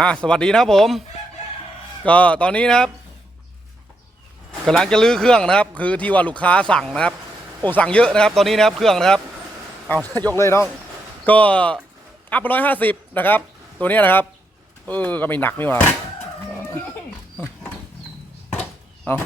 อะสวัสดีนะครับผม ก็ตอนนี้นะครับกำลังจะลื้อเครื่องนะครับ คือที่ว่าลูกค้าสั่งนะครับโอ้สั่งเยอะนะครับ ตอนนี้นะครับเครื่องนะครับ เอายกเลยน้อง ก็อัพร้อยห้าสิบนะครับ ตัวนี้นะครับเออก็ไม่หนักนี่หว่าเอา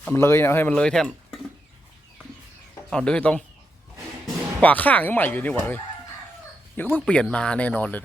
ให้มันเลยนะให้มันเลยแท่นเอาเดินตรงฝาข้างยังใหม่อยู่นี่หว่าเฮ้ยยังเพิ่งเปลี่ยนมาแน่นอนเลย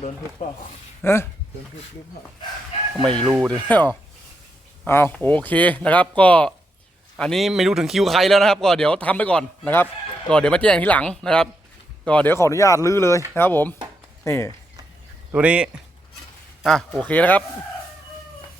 โดนทุบเปล่าฮะโดนทุบหรือเปล่าไม่รู้เดี๋ยวเอาเอาโอเคนะครับก็อันนี้ไม่รู้ถึงคิวใครแล้วนะครับ ก็เดี๋ยวทำไปก่อนนะครับ ก็เดี๋ยวมาแจ้งทีหลังนะครับ ก็เดี๋ยวขออนุญาตลื้อเลยนะครับผมนี่ตัวนี้อะโอเคนะครับ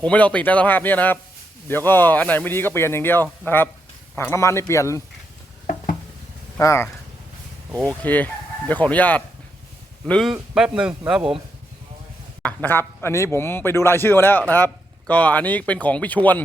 คงไม่ต้องติดแล้วสภาพเนี้ยนะครับ เดี๋ยวก็อันไหนไม่ดีก็เปลี่ยนอย่างเดียวนะครับถังน้ำมันนี่เปลี่ยนอ่าโอเค เดี๋ยวขออนุญาต ลื้อแป๊บหนึ่งนะครับผมนะครับ อันนี้ผมไปดูรายชื่อมาแล้วนะครับ ก็อันนี้เป็นของพี่ชวน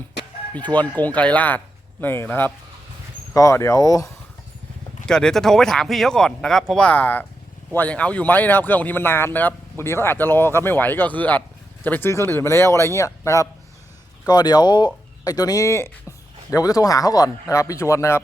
พี่ชวนกงไกรลาดนี่นะครับ ก็เดี๋ยวก็เดี๋ยวจะโทรไปถามพี่เขาก่อนนะครับ เพราะว่าว่ายังเอาอยู่ไหมนะครับ เครื่องบางทีมันนานนะครับบางทีเขาอาจจะรอกันไม่ไหวก็คืออาจจะไปซื้อเครื่องอื่นมาแล้วอะไรเงี้ยนะครับ ก็เดี๋ยวไอ้ตัวนี้ เดี๋ยวผมจะโทรหาเขาก่อนนะครับพี่ชวนนะครับ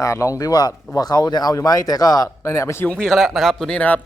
อ่าลองดูว่าว่าเขายังเอาอยู่ไหมแต่ก็เนี่ยไปคิวของพี่เขาแล้วนะครับ ตัวนี้นะครับ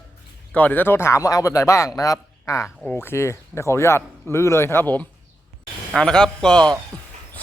ก็เดี๋ยวจะโทรถามว่าเอาแบบไหนบ้างนะครับ อ่าโอเคเดี๋ยวขออนุญาตลื้อเลยนะครับผมอ่านะครับก็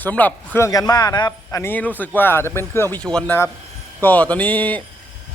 สำหรับเครื่องยันมานะครับ อันนี้รู้สึกว่าจะเป็นเครื่องพิชวนนะครับ ก็ตอนนี้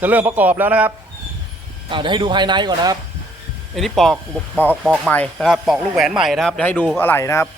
จะเริ่มประกอบแล้วนะครับอ่าเดี๋ยวให้ดูภายในก่อนนะครับ อันนี้ปอกปอกปอกใหม่นะครับปอกลูกแหวนใหม่นะครับเดี๋ยวให้ดูอะไรนะครับ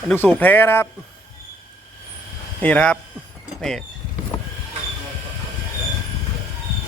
อันดูสูบแท้นะครับ นี่นะครับนี่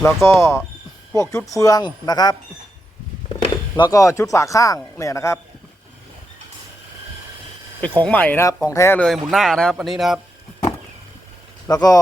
แล้วก็ พวกชุดเฟืองนะครับ แล้วก็ชุดฝาข้างเนี่ยนะครับเป็นของใหม่นะครับของแท้เลยหมุนหน้านะครับ อันนี้นะครับ แล้วก็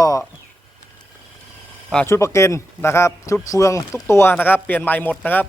ชุดประเกนนะครับ ชุดเฟืองทุกตัวนะครับ เปลี่ยนใหม่หมดนะครับ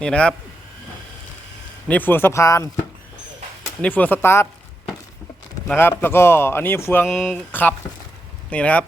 นี่นะครับ นี่เฟืองสะพานอันนี้เฟืองสตาร์ทนะครับ แล้วก็อันนี้เฟืองขับนี่นะครับ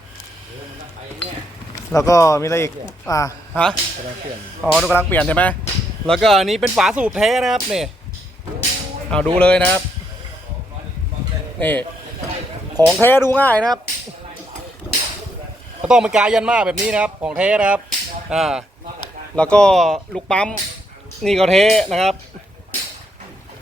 แล้วก็มีอะไรอีก อ่าฮะกำลังเปลี่ยนอ๋อดูกำลังเปลี่ยนใช่ไหมแล้วก็อันนี้เป็นฝาสูบแท้นะครับนี่เอาดูเลยนะครับนี่ของแท้ดูง่ายนะครับก็ต้องเป็นกายันมากแบบนี้นะครับ ของแท้นะครับอ่าแล้วก็ลูกปั๊มนี่ก็แท้นะครับ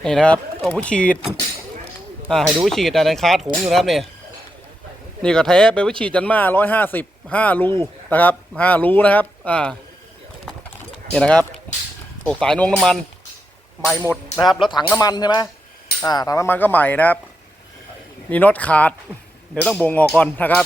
นี่นะครับเอาผู้ฉีดอ่าให้ดูฉีดอะในคาถุงอยู่นะครับเนี่ย นี่ก็แท้เป็นวิฉีดจันมาร้อยห้าสิบห้ารูนะครับห้ารูนะครับอ่านี่นะครับตกสายนวงน้ำมันใหม่หมดนะครับ แล้วถังน้ำมันใช่ไหมอ่าถังน้ำมันก็ใหม่นะครับ มีน็อตขาด เดี๋ยวต้องบ่งออกก่อนนะครับ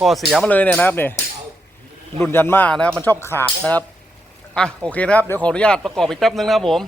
ก็เสียมาเลยเนี่ยนะครับเนี่ยรุ่นยันมานะครับ มันชอบขาดนะครับอะโอเคนะครับ เดี๋ยวขออนุญาตประกอบอีกแป๊บนึงนะครับผม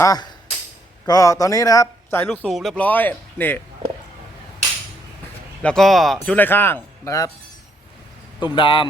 อะก็ตอนนี้นะครับใส่ลูกสูบเรียบร้อยนี่ แล้วก็ชุดไล่ข้างนะครับ ตุ่มดาม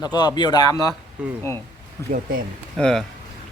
แล้วก็เบี้ยวดามเนาะอืมอืมเกี่ยวเต็มเออ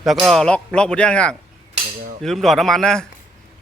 แล้วก็ล็อกล็อกบนย่างข้างแล้วอย่าลืมดอดน้ำมันนะ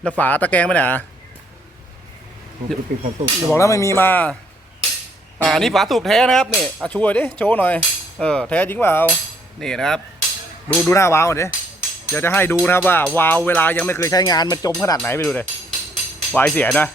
แล้วฝาตะแกรงไปไหนอะผมจะปิดประตูอย่าบอกแล้วไม่มีมา อ่านี่ฝาสูบแท้นะครับนี่อะช่วยดิโชว์หน่อยเออแท้จริงเปล่านี่นะครับ ดูดูหน้าวาล์วก่อนดิเดี๋ยวจะให้ดูนะครับว่าวาล์วเวลายังไม่เคยใช้งานมันจมขนาดไหนไปดูเลย วายเสียนะ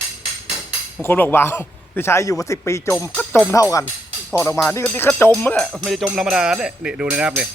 บางคนบอกวาล์ว ที่ใช้อยู่มาสิบปีจมก็จมเท่ากันถอดออกมา นี่ก็นี่ก็จมแล้วไม่ได้จมธรรมดาเนี่ยนี่ดูนะครับเนี่ย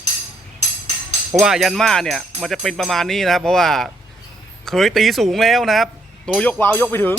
เพราะว่ายันมาเนี่ย มันจะเป็นประมาณนี้นะครับ เพราะว่าเคยตีสูงแล้วนะครับ ตัวยกวาล์วยกไปถึง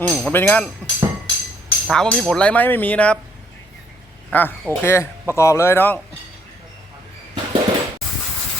อืมมันเป็นอย่างนั้น ถามว่ามีผลอะไรไหมไม่มีนะครับอะโอเค ประกอบเลยน้อง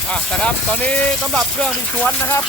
อะนะครับ ตอนนี้สำหรับเครื่องมีชวนนะครับ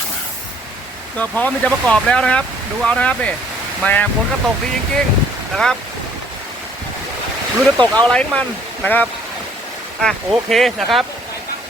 ก็พร้อมที่จะประกอบแล้วนะครับ ดูเอานะครับนี่แหมฝนก็ตกดีจริงๆ นะครับรู้จะตกเอาอะไรของมันนะครับอะโอเคนะครับ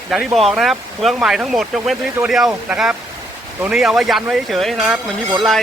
อย่างที่บอกนะครับเฟืองใหม่ทั้งหมดยกเว้นตัวนี้ตัวเดียวนะครับ ตัวนี้เอาไว้ยันไว้เฉยนะครับไม่มีผลอะไร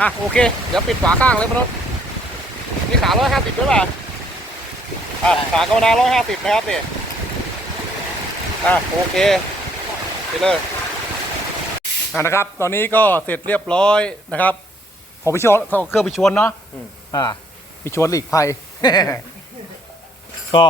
อะโอเค เดี๋ยวปิดฝาข้างเลยมนุษย์นี่ขาร้อยห้าสิบหรือเปล่าอะขากานาร้อยห้าสิบนะครับเนี่ยอะโอเคไปเลยอะนะครับ ตอนนี้ก็เสร็จเรียบร้อยนะครับ ของพี่ชวนของเครื่องพี่ชวนเนาะ อ่าพี่ชวนหลีกภัย ก็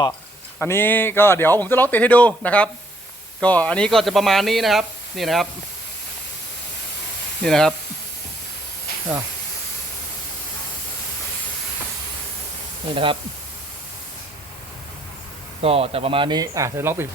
อันนี้ก็เดี๋ยวผมจะลองติดให้ดูนะครับ ก็อันนี้ก็จะประมาณนี้นะครับ นี่นะครับ นี่นะครับอะนี่นะครับ ก็จะประมาณนี้อะเดี๋ยวลองปิด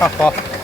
อะพอ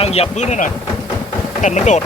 างเหยียบพื้นหน่อยแผ่นมันโดด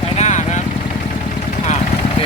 ไปหน้านะครับ อ่าโอเค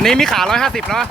อันนี้มีขา 150 เนาะ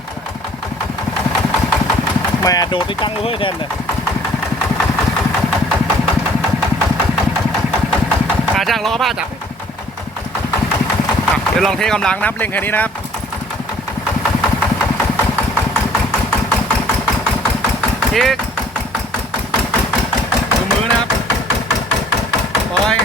แหม่โดดได้จังเลยเว้ยแทนเนี่ยอาช่างล้อผ้าจับอะเดี๋ยวลองเทกำลังนะครับเร่งแค่นี้นะครับอีกดูมือนะครับปล่อย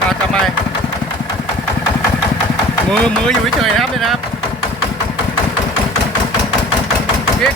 ปาดทำไม มือมืออยู่เฉยๆนะครับเนี่ยนะครับอีก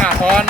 อะพร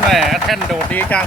แหมแท่นโดดดีจัง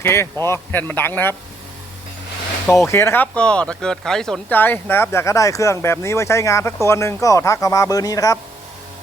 เค พอแผ่นมันดังนะครับก็โอเคนะครับก็ถ้าเกิดใครสนใจนะครับ อยากจะได้เครื่องแบบนี้ไว้ใช้งานสักตัวหนึ่งก็ทักเข้ามาเบอร์นี้นะครับ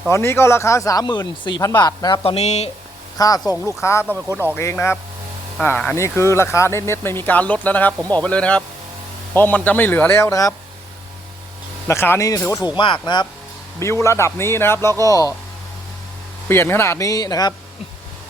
ตอนนี้ก็ราคา 34,000 บาทนะครับ ตอนนี้ค่าส่งลูกค้าต้องเป็นคนออกเองนะครับอ่าอันนี้คือราคาเน็ตๆไม่มีการลดแล้วนะครับ ผมบอกไปเลยนะครับ เพราะมันจะไม่เหลือแล้วนะครับ ราคานี้ถือว่าถูกมากนะครับ บิวระดับนี้นะครับ แล้วก็เปลี่ยนขนาดนี้นะครับ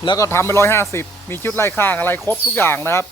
แล้วก็ทำไปร้อยห้าสิบมีชุดไล่ข้างอะไรครบทุกอย่างนะครับ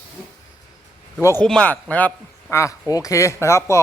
ถือว่าคุ้มมากนะครับอะโอเคนะครับ ก็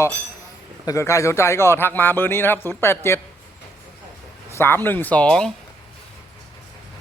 ถ้าเกิดใครสนใจก็ทักมาเบอร์นี้นะครับ 0 8 7 3 1 2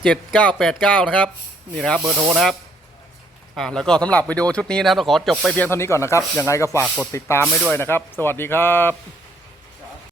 7 9 8 9 นะครับ นี่นะครับเบอร์โทรนะครับอะแล้วก็สำหรับวิดีโอชุดนี้นะครับขอจบไปเพียงเท่านี้ก่อนนะครับยังไงก็ฝากกดติดตามให้ด้วยนะครับ สวัสดีครับ